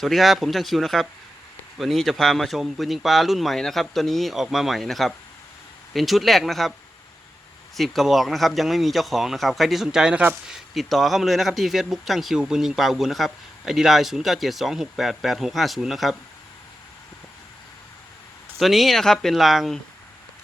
สวัสดีครับผมช่างคิวนะครับ วันนี้จะพามาชมปืนยิงปลารุ่นใหม่นะครับ ตัวนี้ออกมาใหม่นะครับ เป็นชุดแรกนะครับสิบกระบอกนะครับ ยังไม่มีเจ้าของนะครับ ใครที่สนใจนะครับ ติดต่อเข้ามาเลยนะครับที่ Facebook ช่างคิวปืนยิงปลาอุบลนะครับไอดีไลน์ศูนย์เก้าเจ็ดสองหกแปดแปดหกห้าศูนย์นะครับ ตัวนี้นะครับเป็นราง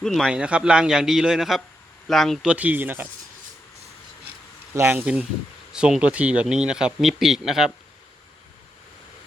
รุ่นใหม่นะครับรางอย่างดีเลยนะครับรางตัวทีนะครับรางเป็นทรงตัวทีแบบนี้นะครับ มีปีกนะครับ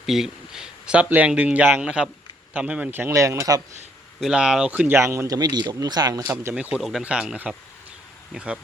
ปีกซับแรงดึงยางนะครับทำให้มันแข็งแรงนะครับ เวลาเราขึ้นยางมันจะไม่ดีดออกด้านข้างนะครับ มันจะไม่โคดออกด้านข้างนะครับนี่ครับ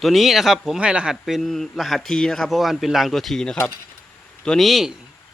ตัวนี้นะครับผมให้รหัสเป็นรหัสทีนะครับ เพราะว่ามันเป็นรางตัวทีนะครับ ตัวนี้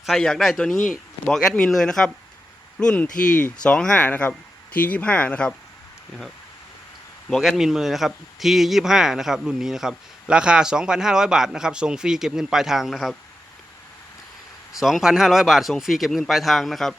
ใครอยากได้ตัวนี้บอกแอดมินเลยนะครับ รุ่นทีสองห้านะครับทียี่ห้านะครับนะครับบอกแอดมินเลยนะครับทียี่ห้านะครับ รุ่นนี้นะครับ ราคา 2,500 บาทนะครับส่งฟรีเก็บเงินปลายทางนะครับ 2,500 บาทส่งฟรีเก็บเงินปลายทางนะครับ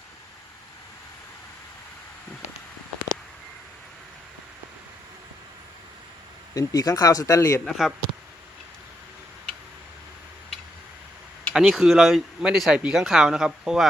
เป็นปีกข้างคาวสแตนเลสนะครับ อันนี้คือเราไม่ได้ใส่ปีกข้างคาวนะครับ เพราะว่า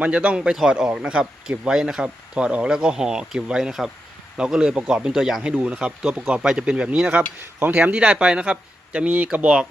มันจะต้องไปถอดออกนะครับ เก็บไว้นะครับ ถอดออกแล้วก็ห่อเก็บไว้นะครับ เราก็เลยประกอบเป็นตัวอย่างให้ดูนะครับ ตัวประกอบไปจะเป็นแบบนี้นะครับ ของแถมที่ได้ไปนะครับ จะมีกระบอก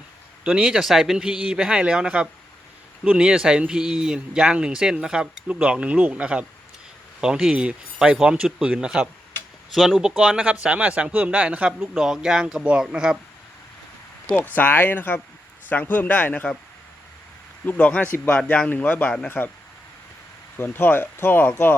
ตัวนี้จะใส่เป็น PE ไปให้แล้วนะครับ รุ่นนี้จะใส่เป็น PE ยางหนึ่งเส้นนะครับ ลูกดอกหนึ่งลูกนะครับ ของที่ไปพร้อมชุดปืนนะครับ ส่วนอุปกรณ์นะครับ สามารถสั่งเพิ่มได้นะครับ ลูกดอกยางกระบอกนะครับพวกสายนะครับ สั่งเพิ่มได้นะครับ ลูกดอก 50 บาทยาง100 บาทนะครับ ส่วนท่อท่อก็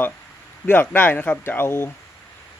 เลือกได้นะครับ จะเอา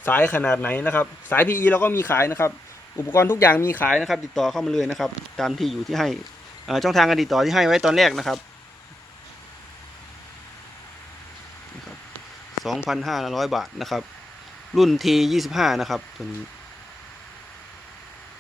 สายขนาดไหนนะครับ สาย PE เราก็มีขายนะครับ อุปกรณ์ทุกอย่างมีขายนะครับ ติดต่อเข้ามาเลยนะครับ ตามที่อยู่ที่ให้ช่องทางการติดต่อที่ให้ไว้ตอนแรกนะครับ 2,500 บาทนะครับ รุ่น T25 นะครับ ตัวนี้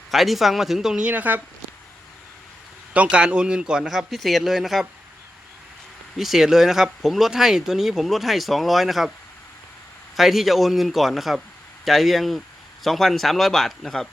ใครที่ฟังมาถึงตรงนี้นะครับ ต้องการโอนเงินก่อนนะครับ พิเศษเลยนะครับ พิเศษเลยนะครับ ผมลดให้ตัวนี้ผมลดให้ 200 นะครับ ใครที่จะโอนเงินก่อนนะครับ จ่ายเพียง 2,300 บาทนะครับ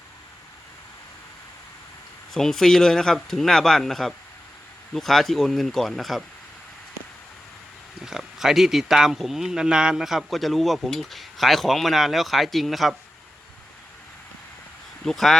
ส่งฟรีเลยนะครับ ถึงหน้าบ้านนะครับ ลูกค้าที่โอนเงินก่อนนะครับ นะครับใครที่ติดตามผมนานๆนะครับ ก็จะรู้ว่าผมขายของมานานแล้วขายจริงนะครับ ลูกค้า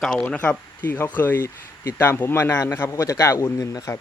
เก่าๆนะครับ ที่เขาเคยติดตามผมมานานนะครับเขาก็จะกล้าโอนเงินนะครับ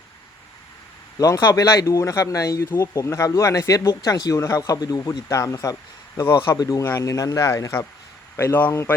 ลองเข้าไปไล่ดูนะครับใน YouTube ผมนะครับ หรือว่าใน Facebook ช่างคิวนะครับ เข้าไปดูผู้ติดตามนะครับ แล้วก็เข้าไปดูงานในนั้นได้นะครับ ไปลองไป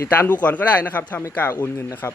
ติดตามดูก่อนก็ได้นะครับ ถ้าไม่กล้าโอนเงินนะครับ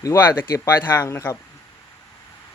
หรือว่าจะเก็บปลายทางนะครับ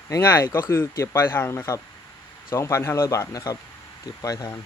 ง่ายๆก็คือเก็บปลายทางนะครับ 2,500 บาทนะครับ เก็บปลายทาง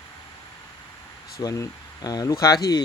ส่วนลูกค้าที่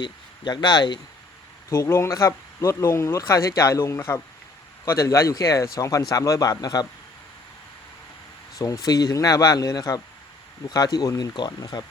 อยากได้ถูกลงนะครับ ลดลงลดค่าใช้จ่ายลงนะครับ ก็จะเหลืออยู่แค่ 2,300 บาทนะครับ ส่งฟรีถึงหน้าบ้านเลยนะครับ ลูกค้าที่โอนเงินก่อนนะครับ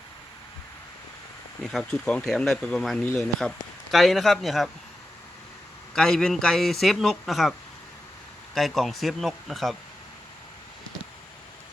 นี่ครับชุดของแถมได้ไปประมาณนี้เลยนะครับ ไก่นะครับเนี่ยครับ ไก่เป็นไก่เซฟนกนะครับ ไก่กล่องเซฟนกนะครับ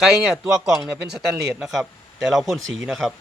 ไก่เนี่ยตัวกล่องเนี่ยเป็นสแตนเลสนะครับ แต่เราพ่นสีนะครับ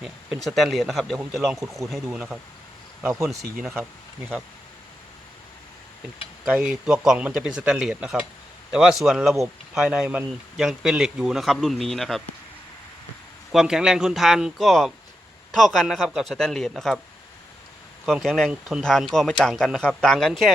เนี่ยเป็นสแตนเลสนะครับเดี๋ยวผมจะลองขูดๆให้ดูนะครับ เราพ่นสีนะครับนี่ครับ เป็นไก่ตัวกล่องมันจะเป็นสแตนเลสนะครับ แต่ว่าส่วนระบบภายในมันยังเป็นเหล็กอยู่นะครับ รุ่นนี้นะครับ ความแข็งแรงทนทานก็เท่ากันนะครับกับสแตนเลสนะครับความแข็งแรงทนทานก็ไม่ต่างกันนะครับ ต่างกันแค่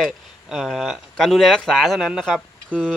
การดูแลรักษาเท่านั้นนะครับ คือ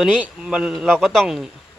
ตัวนี้มันเราก็ต้อง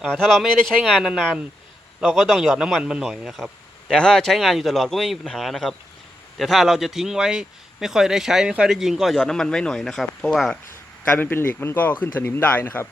อถ้าเราไม่ได้ใช้งานนานๆ เราก็ต้องหยอดน้ำมันมันหน่อยนะครับ แต่ถ้าใช้งานอยู่ตลอดก็ไม่มีปัญหานะครับ แต่ถ้าเราจะทิ้งไว้ไม่ค่อยได้ใช้ไม่ค่อยได้ยิงก็หยอดน้ำมันไว้หน่อยนะครับ เพราะว่ากลารเป็นเป็นเหล็กมันก็ขึ้นสนิมได้นะครับ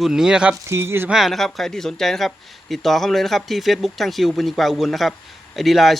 รุ่นนี้นะครับ T25 นะครับใครที่สนใจนะครับ ติดต่อเข้ามาเลยนะครับที่ Facebook ช่างคิวปุญญิกวาอุบลนะครับไอดีไลน์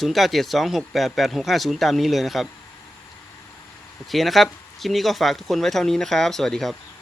0972688650 ตามนี้เลยนะครับ โอเคนะครับ คลิปนี้ก็ฝากทุกคนไว้เท่านี้นะครับ สวัสดีครับ